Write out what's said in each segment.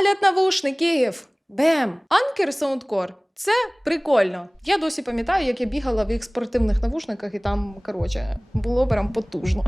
Огляд навушників. Бем! Анкер Soundcore. Це прикольно. Я досі пам'ятаю, як я бігала в їх спортивних навушниках, і там, коротше, було прям потужно.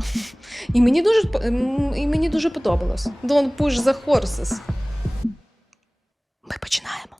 І мені дуже і мені дуже подобалось. Don't push the horses. Ми починаємо.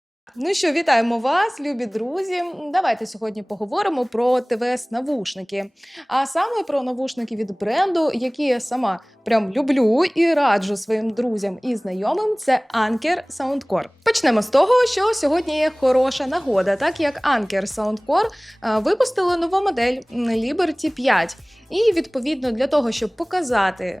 Ну що, вітаємо вас, любі друзі. Давайте сьогодні поговоримо про ТВС-навушники. А саме про навушники від бренду, які я сама прям люблю і раджу своїм друзям і знайомим. Це Anker Soundcore. Почнемо з того, що сьогодні є хороша нагода, так як Anker Soundcore е, випустили нову модель Liberty 5. І відповідно для того, щоб показати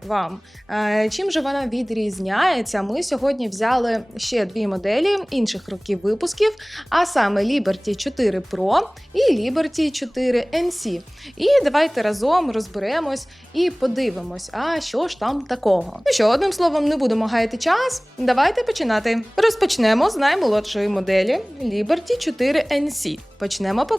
вам, е, чим же вона відрізняється, ми сьогодні взяли ще дві моделі інших років випусків, а саме Liberty 4 Pro і Liberty 4 NC. І давайте разом розберемось і подивимось, а що ж там такого. Ну що, одним словом, не будемо гаяти час. Давайте починати. Розпочнемо з наймолодшої моделі Liberty 4 NC. Почнемо по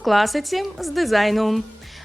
класиці з дизайну.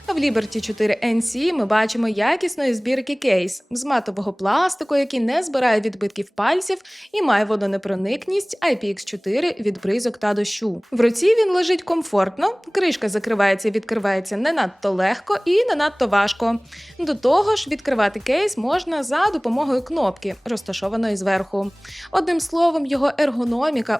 В Liberty 4 NC ми бачимо якісної збірки кейс з матового пластику, який не збирає відбитків пальців і має водонепроникність IPX4 від бризок та дощу. В руці він лежить комфортно, кришка закривається і відкривається не надто легко і не надто важко. До того ж, відкривати кейс можна за допомогою кнопки, розташованої зверху. Одним словом, його ергономіка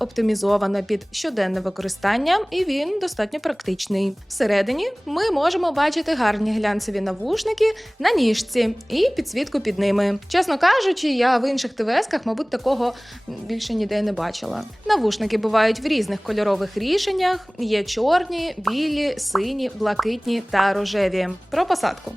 оптимізована під щоденне використання, і він достатньо практичний. Всередині ми можемо бачити гарні глянцеві навушники на ніжці і підсвітку під ними. Чесно кажучи, я в інших ТВСках, мабуть, такого більше ніде не бачила. Навушники бувають в різних кольорових рішеннях: є чорні, білі, сині, блакитні та рожеві. Про посадку.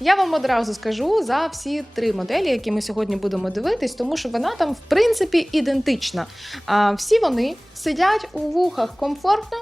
Я вам одразу скажу за всі три моделі, які ми сьогодні будемо дивитись, тому що вона там в принципі ідентична. А всі вони сидять у вухах комфортно,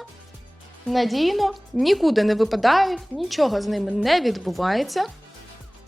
надійно, нікуди не випадають, нічого з ними не відбувається,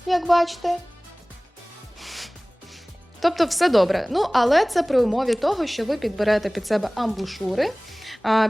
як бачите. Тобто все добре. Ну, але це при умові того, що ви підберете під себе амбушури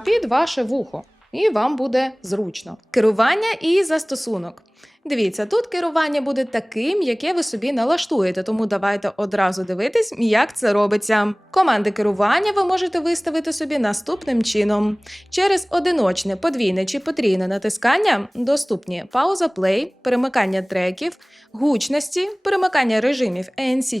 під ваше вухо, і вам буде зручно. Керування і застосунок. Дивіться, тут керування буде таким, яке ви собі налаштуєте, тому давайте одразу дивитись, як це робиться. Команди керування ви можете виставити собі наступним чином: через одиночне, подвійне чи потрійне натискання доступні пауза плей, перемикання треків, гучності, перемикання режимів ANC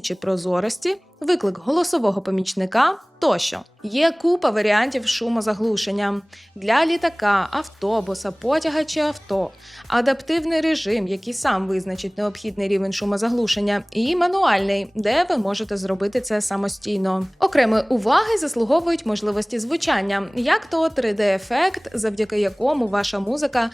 чи прозорості, виклик голосового помічника тощо. Є купа варіантів шумозаглушення для літака, автобуса, потяга чи авто, адаптивний режим, який сам визначить необхідний рівень шумозаглушення, і мануальний, де ви можете зробити це самостійно. Окремої уваги заслуговують можливості звучання, як то 3D-ефект, завдяки якому ваша музика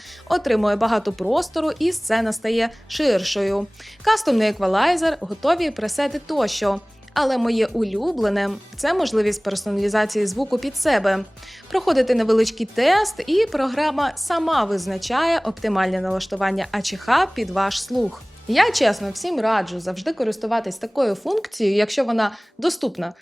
отримує багато простору і сцена стає ширшою. Кастомний еквалайзер, готові пресети тощо. Але моє улюблене це можливість персоналізації звуку під себе. Проходите невеличкий тест, і програма сама визначає оптимальне налаштування АЧХ під ваш слух. Я чесно всім раджу завжди користуватись такою функцією, якщо вона доступна,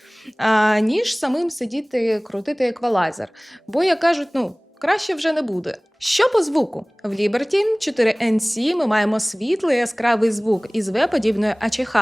ніж самим сидіти крутити еквалайзер. Бо як кажуть, ну краще вже не буде. Що по звуку? В Liberty 4 NC ми маємо світлий яскравий звук із В-подібною АЧХ.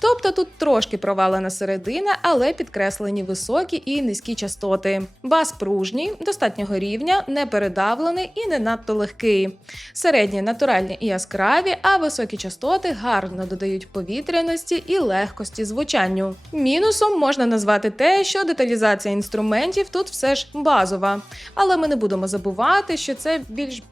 Тобто тут трошки провалена середина, але підкреслені високі і низькі частоти. Бас пружній, достатнього рівня, не передавлений і не надто легкий. Середні натуральні і яскраві, а високі частоти гарно додають повітряності і легкості звучанню. Мінусом можна назвати те, що деталізація інструментів тут все ж базова. Але ми не будемо забувати, що це більш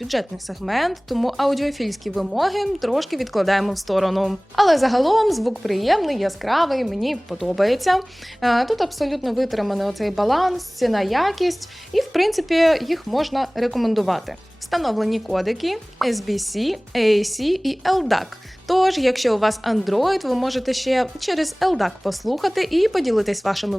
бюджетний сегмент, тому аудіофільські вимоги трошки відкладаємо в сторону. Але загалом звук приємний, яскравий, мені подобається. Е, Тут абсолютно витриманий оцей баланс, ціна, якість, і в принципі їх можна рекомендувати. Встановлені кодики SBC, AAC і LDAC. Тож, якщо у вас Android, ви можете ще через LDAC послухати і поділитись вашими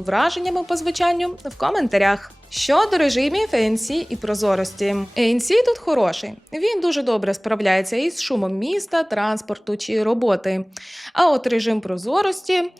враженнями по звучанню в коментарях. Щодо режимів ANC і прозорості, ANC тут хороший. Він дуже добре справляється із шумом міста, транспорту чи роботи. А от режим прозорості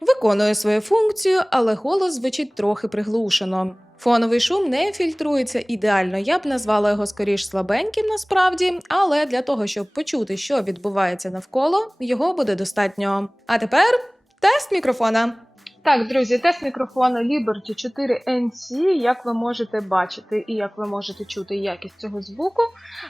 виконує свою функцію, але голос звучить трохи приглушено. Фоновий шум не фільтрується ідеально. Я б назвала його скоріш слабеньким насправді, але для того, щоб почути, що відбувається навколо, його буде достатньо. А тепер Тест мікрофона. Так, друзі, тест мікрофону Liberty 4 NC, як ви можете бачити і як ви можете чути якість цього звуку.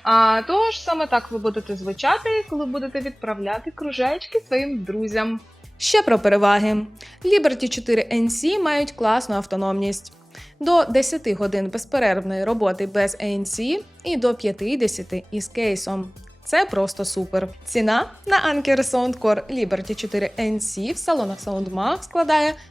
А, тож саме так ви будете звучати, коли будете відправляти кружечки своїм друзям. Ще про переваги. Liberty 4 NC мають класну автономність. До 10 годин безперервної роботи без ANC і до 50 із кейсом. Це просто супер. Ціна на Anker Soundcore Liberty 4 NC в салонах SoundMag складає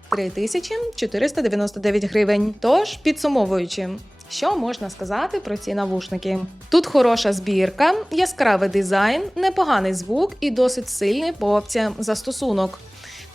3499 гривень. Тож, підсумовуючи. Що можна сказати про ці навушники? Тут хороша збірка, яскравий дизайн, непоганий звук і досить сильний по опціям застосунок.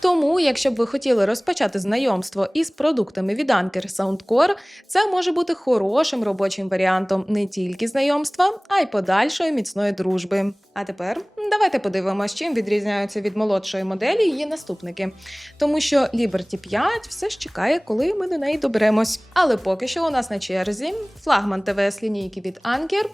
Тому, якщо б ви хотіли розпочати знайомство із продуктами від Anker Soundcore, це може бути хорошим робочим варіантом не тільки знайомства, а й подальшої міцної дружби. А тепер давайте подивимося, чим відрізняються від молодшої моделі її наступники. Тому що Liberty 5 все ж чекає, коли ми до неї доберемось. Але поки що у нас на черзі флагман ТВС лінійки від Anker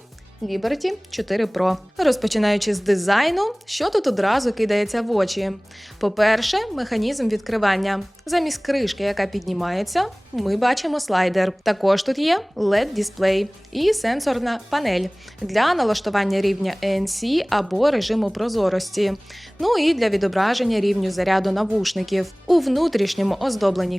Liberty 4 Pro. Розпочинаючи з дизайну, що тут одразу кидається в очі. По-перше, механізм відкривання. Замість кришки, яка піднімається, ми бачимо слайдер. Також тут є LED-дисплей і сенсорна панель для налаштування рівня ANC або режиму прозорості. Ну і для відображення рівню заряду навушників. У внутрішньому оздобленні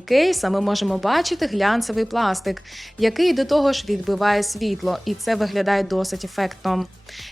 кейса ми можемо бачити глянцевий пластик, який до того ж відбиває світло, і це виглядає досить ефектно.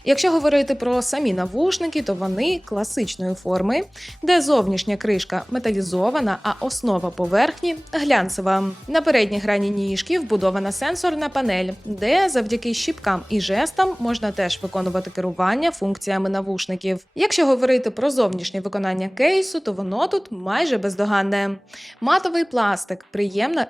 Якщо говорити про самі навушники, то вони класичної форми, де зовнішня кришка металізована, а основа поверхні глянцева. На передній грані ніжки вбудована сенсорна панель, де завдяки щіпкам і жестам можна теж виконувати керування функціями навушників. Якщо говорити про зовнішнє виконання кейсу, то воно тут майже бездоганне. Матовий пластик, приємна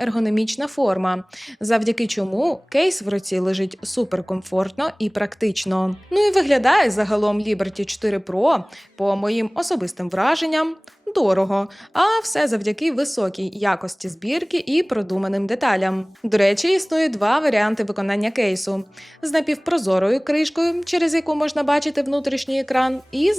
ергономічна форма, завдяки чому кейс в руці лежить суперкомфортно і практично. Ну і виглядає загалом Liberty 4 Pro, по моїм особистим враженням, дорого, а все завдяки високій якості збірки і продуманим деталям. До речі, існує два варіанти виконання кейсу: з напівпрозорою кришкою, через яку можна бачити внутрішній екран, і з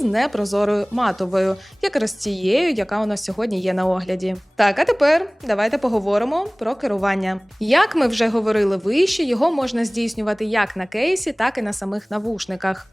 непрозорою матовою, якраз цією, яка у нас сьогодні є на огляді. Так, а тепер давайте поговоримо про керування. Як ми вже говорили вище, його можна здійснювати як на кейсі, так і на самих навушниках.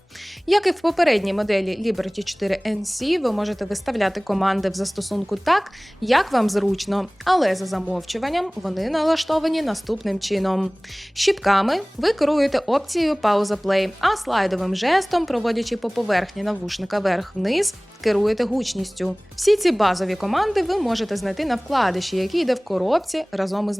Як і в попередній моделі Liberty 4 NC, ви можете виставляти команди в застосунку так, як вам зручно, але за замовчуванням вони налаштовані наступним чином. Щіпками ви керуєте опцією пауза плей, а слайдовим жестом, проводячи по поверхні навушника вверх-вниз, керуєте гучністю. Всі ці базові команди ви можете знайти на вкладиші, який йде в коробці разом із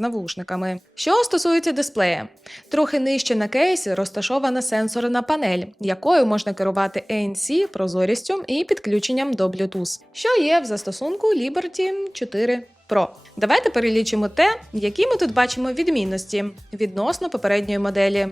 навушниками. Що стосується дисплея, трохи нижче на кейсі розташована сенсорна панель, якою можна керувати ANC, прозорістю і підключенням до Bluetooth, що є в застосунку Liberty 4 Pro. Давайте перелічимо те, які ми тут бачимо відмінності відносно попередньої моделі.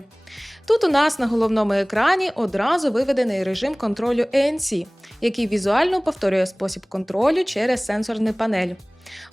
Тут у нас на головному екрані одразу виведений режим контролю ANC, який візуально повторює спосіб контролю через сенсорну панель.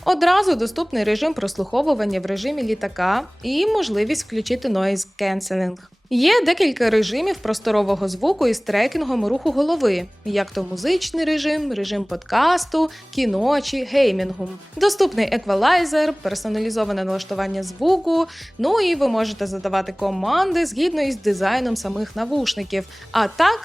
Одразу доступний режим прослуховування в режимі літака і можливість включити Noise Cancelling. Є декілька режимів просторового звуку із трекінгом руху голови, як то музичний режим, режим подкасту, кіно чи геймінгу. Доступний еквалайзер, персоналізоване налаштування звуку. Ну і ви можете задавати команди згідно із дизайном самих навушників. А так,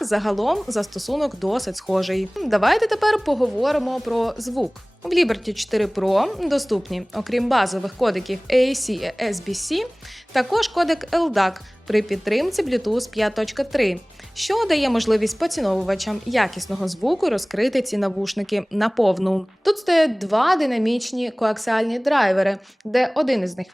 загалом, застосунок досить схожий. Давайте тепер поговоримо про звук. В Liberty 4 Pro доступні, окрім базових кодиків AAC і SBC, також кодек LDAC при підтримці Bluetooth 5.3, що дає можливість поціновувачам якісного звуку розкрити ці навушники наповну. Тут стоять два динамічні коаксіальні драйвери, де один із них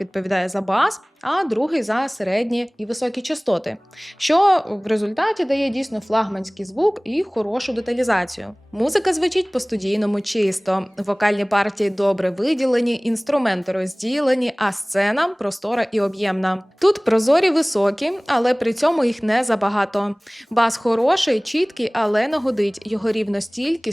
відповідає за бас, а другий за середні і високі частоти, що в результаті дає дійсно флагманський звук і хорошу деталізацію. Музика звучить по-студійному чисто, вокальні партії добре виділені, інструменти розділені, а сцена простора і об'ємна. Тут прозорі високі, але при цьому їх не забагато. Бас хороший, чіткий, але не годить його рівно стільки,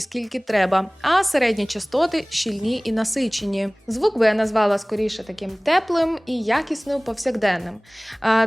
скільки треба. А середні частоти щільні і насичені. Звук би я назвала скоріше таким теплим і якісним повсякденним,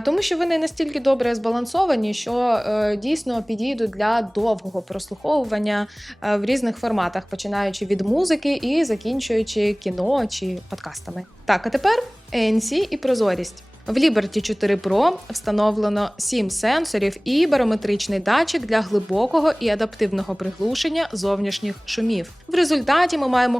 тому що вони настільки добре збалансовані, що е, дійсно підійдуть для довгого прослуховування е, в різних форматах, починаючи від музики і закінчуючи кіно чи подкастами. Так, а тепер ANC і прозорість. В Liberty 4 Pro встановлено 7 сенсорів і барометричний датчик для глибокого і адаптивного приглушення зовнішніх шумів. В результаті ми маємо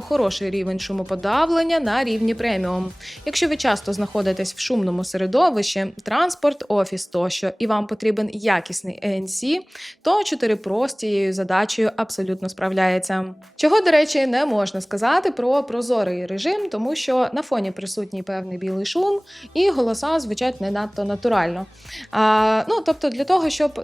хороший рівень шумоподавлення на рівні преміум. Якщо ви часто знаходитесь в шумному середовищі, транспорт, офіс тощо, і вам потрібен якісний ANC, то 4 Pro з цією задачею абсолютно справляється. Чого, до речі, не можна сказати про прозорий режим, тому що на фоні присутній певний білий шум і голоса звучать не надто натурально. А, ну, тобто, для того, щоб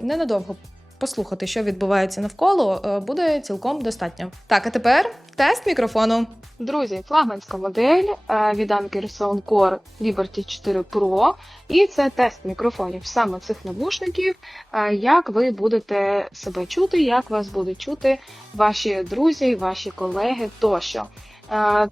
ненадовго послухати, що відбувається навколо, е, буде цілком достатньо. Так, а тепер тест мікрофону. Друзі, флагманська модель е, від Anker Soundcore Liberty 4 Pro. І це тест мікрофонів саме цих навушників, е, як ви будете себе чути, як вас будуть чути ваші друзі, ваші колеги тощо.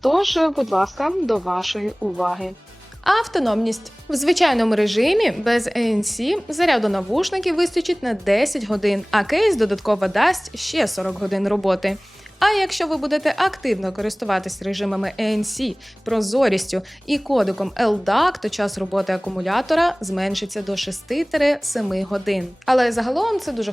Тож, будь ласка, до вашої уваги. Автономність в звичайному режимі без ANC заряду навушників вистачить на 10 годин, а кейс додатково дасть ще 40 годин роботи. А якщо ви будете активно користуватись режимами ANC, прозорістю і кодиком LDAC, то час роботи акумулятора зменшиться до 6-7 годин. Але загалом це дуже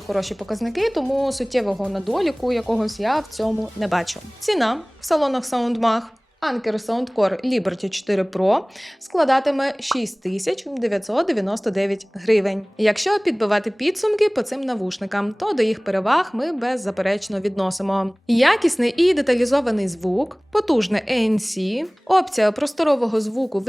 хороші показники, тому суттєвого недоліку якогось я в цьому не бачу. Ціна в салонах SoundMag Anker Soundcore Liberty 4 Pro складатиме 6999 гривень. Якщо підбивати підсумки по цим навушникам, то до їх переваг ми беззаперечно відносимо. Якісний і деталізований звук, потужне ANC, опція просторового звуку в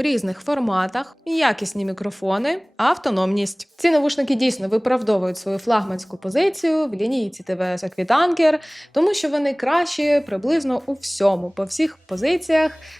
різних форматах, якісні мікрофони, автономність. Ці навушники дійсно виправдовують свою флагманську позицію в лінійці ТВС Аквітанкер, тому що вони кращі приблизно у всьому, по всіх позиціях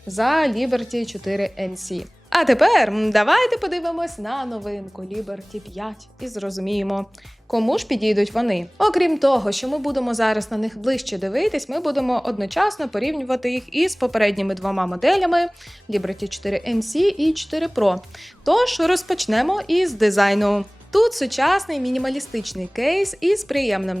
за Liberty 4 NC. А тепер давайте подивимось на новинку Liberty 5 і зрозуміємо, кому ж підійдуть вони. Окрім того, що ми будемо зараз на них ближче дивитись, ми будемо одночасно порівнювати їх із попередніми двома моделями Liberty 4 NC і 4 Pro. Тож розпочнемо із дизайну. Тут сучасний мінімалістичний кейс із приємним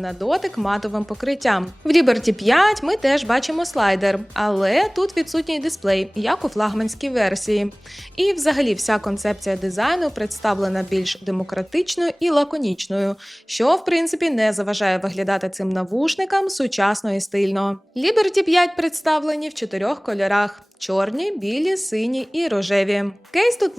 на дотик матовим покриттям. В Liberty 5 ми теж бачимо слайдер, але тут відсутній дисплей, як у флагманській версії. І взагалі вся концепція дизайну представлена більш демократичною і лаконічною, що в принципі не заважає виглядати цим навушникам сучасно і стильно. Liberty 5 представлені в чотирьох кольорах. Чорні, білі, сині і рожеві. Кейс тут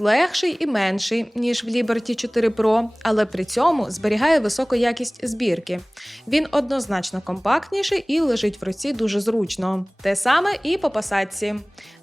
легший і менший, ніж в Liberty 4 Pro, але при цьому зберігає високу якість збірки. Він однозначно компактніший і лежить в руці дуже зручно. Те саме і по посадці.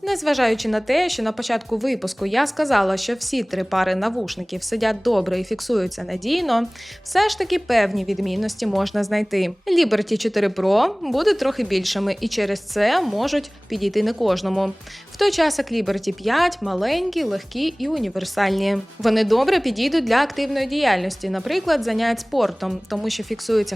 Незважаючи на те, що на початку випуску я сказала, що всі три пари навушників сидять добре і фіксуються надійно, все ж таки певні відмінності можна знайти. Liberty 4 Pro буде трохи більшими і через це можуть підійти не кожному. В той час як Liberty 5 маленькі, легкі і універсальні. Вони добре підійдуть для активної діяльності, наприклад, занять спортом, тому що фіксуються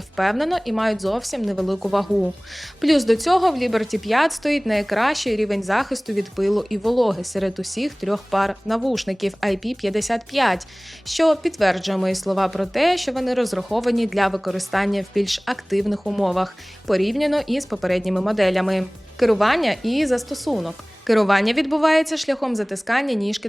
впевнено і мають зовсім невелику вагу. Плюс до цього в Liberty 5 стоїть найкращий рівень захисту від пилу і вологи серед усіх трьох пар навушників IP55, що підтверджує мої слова про те, що вони розраховані для використання в більш активних умовах порівняно із попередніми моделями. Керування і застосунок. Керування відбувається шляхом затискання ніжки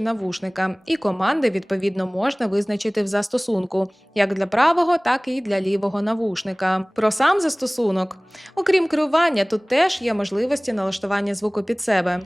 навушника, і команди відповідно можна визначити в застосунку як для правого, так і для лівого навушника. Про сам застосунок. Окрім керування, тут теж є можливості налаштування звуку під себе,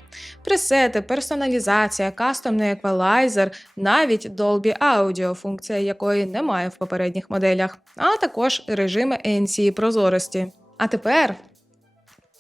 пресети, персоналізація, кастомний еквалайзер, навіть Dolby Audio, функція якої немає в попередніх моделях, а також режими ANC прозорості. А тепер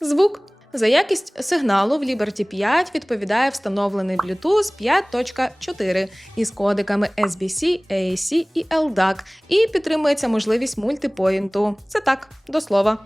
звук. За якість сигналу в Liberty 5 відповідає встановлений Bluetooth 5.4 із кодиками SBC, AAC і LDAC, і підтримується можливість мультипоінту. Це так, до слова.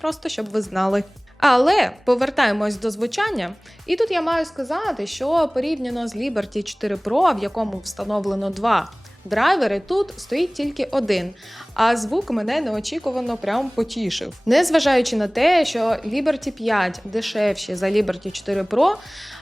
Просто щоб ви знали. Але повертаємось до звучання, і тут я маю сказати, що порівняно з Liberty 4 Pro, в якому встановлено два драйвери, тут стоїть тільки один. А звук мене неочікувано прям потішив. Незважаючи на те, що Liberty 5 дешевші за Liberty 4 Pro,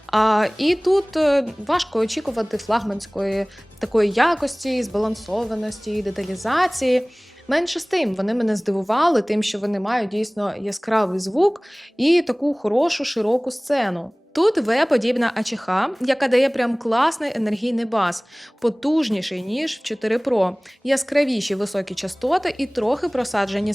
а, і тут е, важко очікувати флагманської такої якості, збалансованості, деталізації. Менше з тим, вони мене здивували тим, що вони мають дійсно яскравий звук і таку хорошу широку сцену. Тут В-подібна АЧХ, яка дає прям класний енергійний бас, потужніший, ніж в 4 Pro, яскравіші високі частоти і трохи просаджені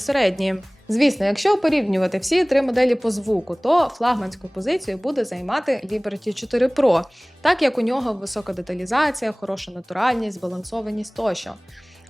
середні. Звісно, якщо порівнювати всі три моделі по звуку, то флагманську позицію буде займати Liberty 4 Pro, так як у нього висока деталізація, хороша натуральність, збалансованість тощо.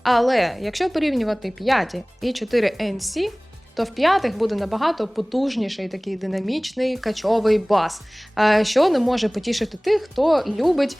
Але якщо порівнювати 5 і 4 NC, то в п'ятих буде набагато потужніший такий динамічний качовий бас, е, що не може потішити тих, хто любить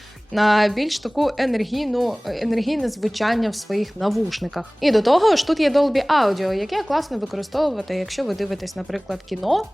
більш таку енергійну енергійне звучання в своїх навушниках. І до того ж, тут є Dolby Audio, яке класно використовувати, якщо ви дивитесь, наприклад, кіно,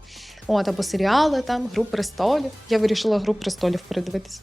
от або серіали там, гру престолів. Я вирішила гру престолів передивитись.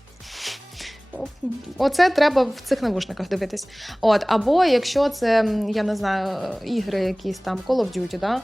Оце треба в цих навушниках дивитись. От, або якщо це, я не знаю, ігри якісь там Call of Duty, да?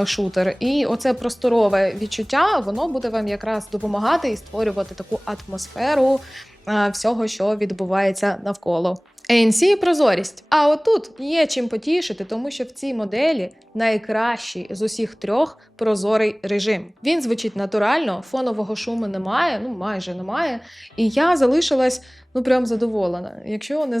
е, шутер, і оце просторове відчуття, воно буде вам якраз допомагати і створювати таку атмосферу е, всього, що відбувається навколо. ANC і прозорість. А отут є чим потішити, тому що в цій моделі найкращий з усіх трьох прозорий режим. Він звучить натурально, фонового шуму немає, ну майже немає. І я залишилась ну прям задоволена, якщо не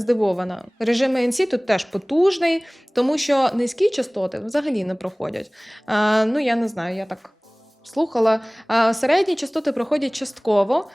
здивована. Режим ANC тут теж потужний, тому що низькі частоти взагалі не проходять. А, ну я не знаю, я так. Слухала, середні частоти проходять частково,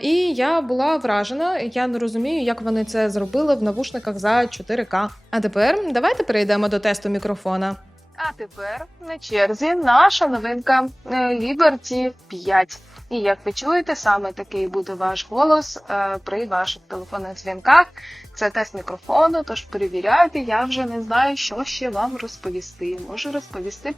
і я була вражена. Я не розумію, як вони це зробили в навушниках за 4К. А тепер давайте перейдемо до тесту мікрофона. А тепер на черзі наша новинка е, Liberty 5. І як ви чуєте, саме такий буде ваш голос е, при ваших телефонних дзвінках. Це тест мікрофону, тож перевіряйте, я вже не знаю, що ще вам розповісти. Можу розповісти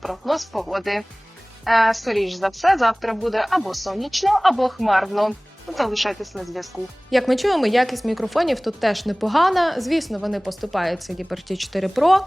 прогноз погоди. Е, скоріш за все, завтра буде або сонячно, або хмарно. Залишайтесь на зв'язку. Як ми чуємо, якість мікрофонів тут теж непогана. Звісно, вони поступаються Liberty 4 Pro,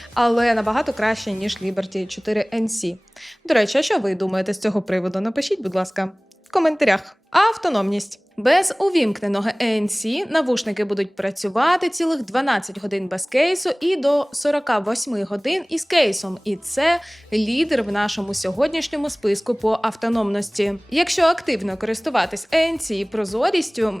але набагато краще, ніж Liberty 4 NC. До речі, а що ви думаєте з цього приводу? Напишіть, будь ласка, в коментарях. Автономність. Без увімкненого ANC навушники будуть працювати цілих 12 годин без кейсу і до 48 годин із кейсом. І це лідер в нашому сьогоднішньому списку по автономності. Якщо активно користуватись ANC прозорістю,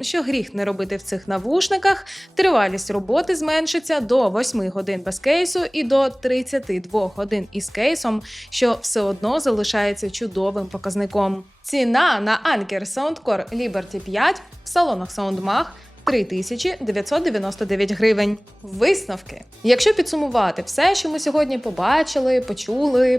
що гріх не робити в цих навушниках, тривалість роботи зменшиться до 8 годин без кейсу і до 32 годин із кейсом, що все одно залишається чудовим показником. Ціна на Anker Soundcore Liberty 5 в салонах SoundMag 3999 гривень. Висновки. Якщо підсумувати все, що ми сьогодні побачили, почули,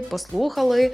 послухали,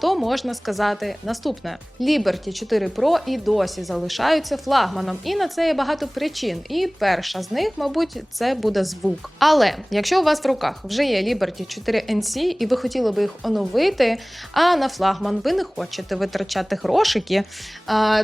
то можна сказати наступне: Liberty 4 Pro і досі залишаються флагманом, і на це є багато причин. І перша з них, мабуть, це буде звук. Але якщо у вас в руках вже є Liberty 4 NC, і ви хотіли би їх оновити, а на флагман ви не хочете витрачати грошики,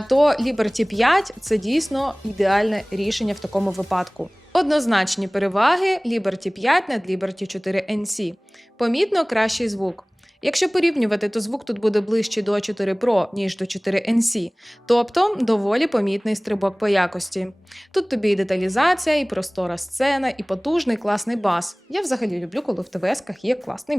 то Liberty 5 це дійсно ідеальне рішення в такому випадку. Однозначні переваги Liberty 5 над Liberty 4 NC. Помітно кращий звук. Якщо порівнювати, то звук тут буде ближче до 4 Pro, ніж до 4 NC, тобто доволі помітний стрибок по якості. Тут тобі і деталізація, і простора сцена, і потужний класний бас. Я взагалі люблю, коли в ТВСках є класний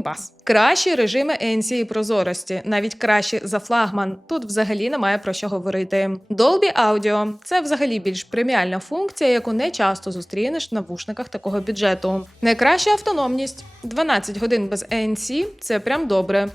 бас. Кращі режими NC і прозорості, навіть кращі за флагман. Тут взагалі немає про що говорити. Dolby Audio – це взагалі більш преміальна функція, яку не часто зустрінеш в навушниках такого бюджету. Найкраща автономність 12 годин без ANC – це прям добре.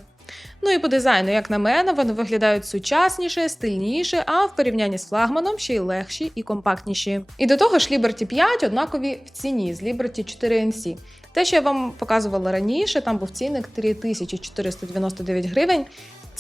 Ну і по дизайну, як на мене, вони виглядають сучасніше, стильніше, а в порівнянні з флагманом ще й легші і компактніші. І до того ж, Liberty 5 однакові в ціні з Liberty 4 NC. Те, що я вам показувала раніше, там був цінник 3499 гривень.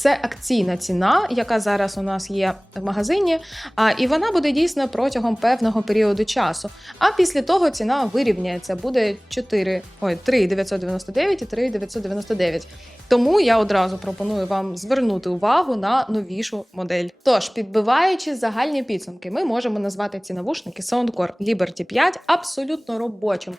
Це акційна ціна, яка зараз у нас є в магазині, а, і вона буде дійсно протягом певного періоду часу. А після того ціна вирівняється, буде 4, ой, 3,999 і 3,999. Тому я одразу пропоную вам звернути увагу на новішу модель. Тож, підбиваючи загальні підсумки, ми можемо назвати ці навушники Soundcore Liberty 5 абсолютно робочим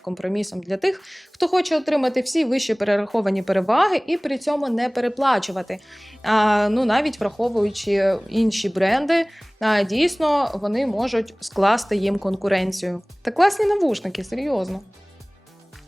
компромісом для тих, хто хоче отримати всі вищі перераховані переваги і при цьому не переплачувати. Ну навіть враховуючи інші бренди, дійсно вони можуть скласти їм конкуренцію. Та класні навушники, серйозно.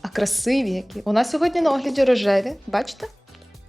А красиві які. У нас сьогодні на огляді рожеві, бачите?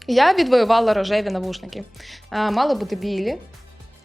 Я відвоювала рожеві навушники. Мали бути білі,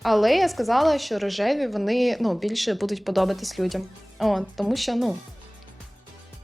але я сказала, що рожеві вони ну, більше будуть подобатись людям. От, тому що, ну.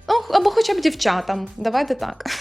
Ну, або хоча б дівчатам. Давайте так.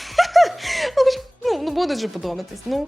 Ну, ну, ну, будуть же подобатись. Ну,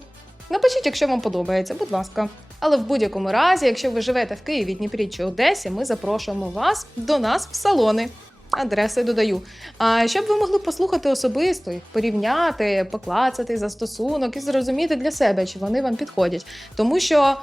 напишіть, якщо вам подобається, будь ласка. Але в будь-якому разі, якщо ви живете в Києві, Дніпрі чи Одесі, ми запрошуємо вас до нас в салони. Адреси додаю. А щоб ви могли послухати особисто їх, порівняти, поклацати застосунок і зрозуміти для себе, чи вони вам підходять. Тому що,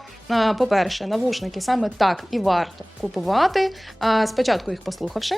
по-перше, навушники саме так і варто купувати, спочатку їх послухавши.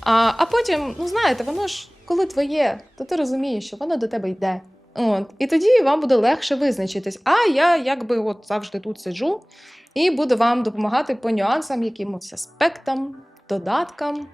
А потім, ну знаєте, воно ж коли твоє, то ти розумієш, що воно до тебе йде. От, і тоді вам буде легше визначитись. А я якби от завжди тут сиджу і буду вам допомагати по нюансам, якимось аспектам, додаткам,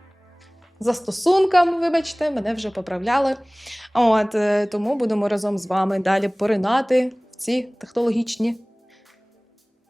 застосункам, вибачте, мене вже поправляли. От, е, тому будемо разом з вами далі поринати в ці технологічні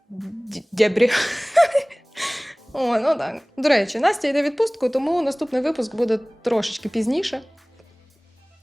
д- дєбрі. О, ну так. До речі, Настя йде відпустку, тому наступний випуск буде трошечки пізніше.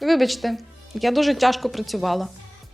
Вибачте, я дуже тяжко працювала.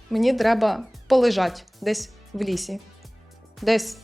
Мені треба полежати десь в лісі, десь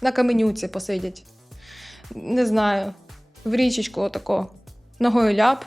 на каменюці посидять. Не знаю, в річечку отако, ногою ляп.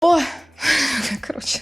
О, коротше,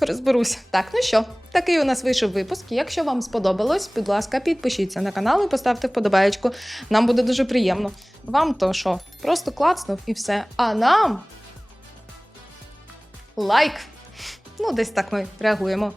розберуся. Так, ну що, такий у нас вийшов випуск. Якщо вам сподобалось, будь ласка, підпишіться на канал і поставте вподобаєчку. Нам буде дуже приємно. Вам то що? Просто клацнув і все. А нам лайк. Ну, десь так ми реагуємо.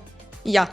Я.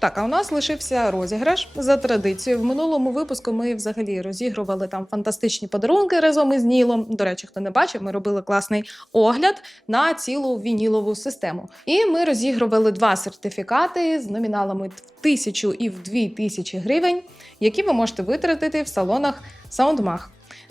Так, а у нас лишився розіграш за традицією. В минулому випуску ми взагалі розігрували там фантастичні подарунки разом із Нілом. До речі, хто не бачив, ми робили класний огляд на цілу вінілову систему. І ми розігрували два сертифікати з номіналами в тисячу і в дві тисячі гривень, які ви можете витратити в салонах SoundMag.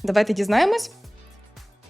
Давайте дізнаємось,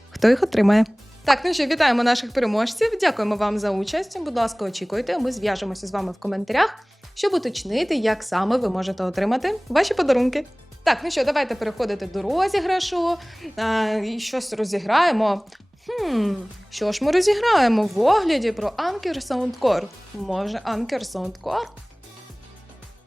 хто їх отримає. Так, ну що, вітаємо наших переможців. Дякуємо вам за участь. Будь ласка, очікуйте. Ми зв'яжемося з вами в коментарях, щоб уточнити, як саме ви можете отримати ваші подарунки. Так, ну що, давайте переходити до розіграшу. А, і щось розіграємо. Хм, що ж ми розіграємо в огляді про Anker Soundcore? Може, Anker Soundcore?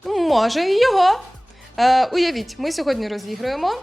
Може, і його. Е, уявіть, ми сьогодні розіграємо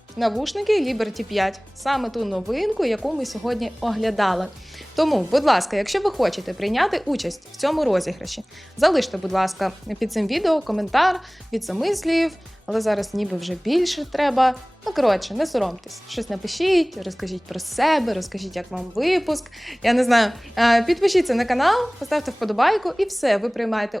навушники Liberty 5, саме ту новинку, яку ми сьогодні оглядали. Тому, будь ласка, якщо ви хочете прийняти участь в цьому розіграші, залиште, будь ласка, під цим відео коментар від самислів, але зараз ніби вже більше треба. Ну, коротше, не соромтесь, щось напишіть, розкажіть про себе, розкажіть, як вам випуск. Я не знаю. Е, Підпишіться на канал, поставте вподобайку і все, ви приймаєте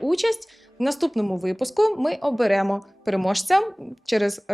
участь. В наступному випуску ми оберемо переможця через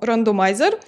рандомайзер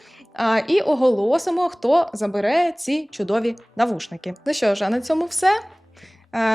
і оголосимо, хто забере ці чудові навушники. Ну що ж, а на цьому все.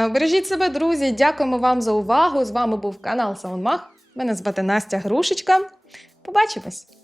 Бережіть себе, друзі. Дякуємо вам за увагу. З вами був канал Саундмах. Мене звати Настя Грушечка. Побачимось!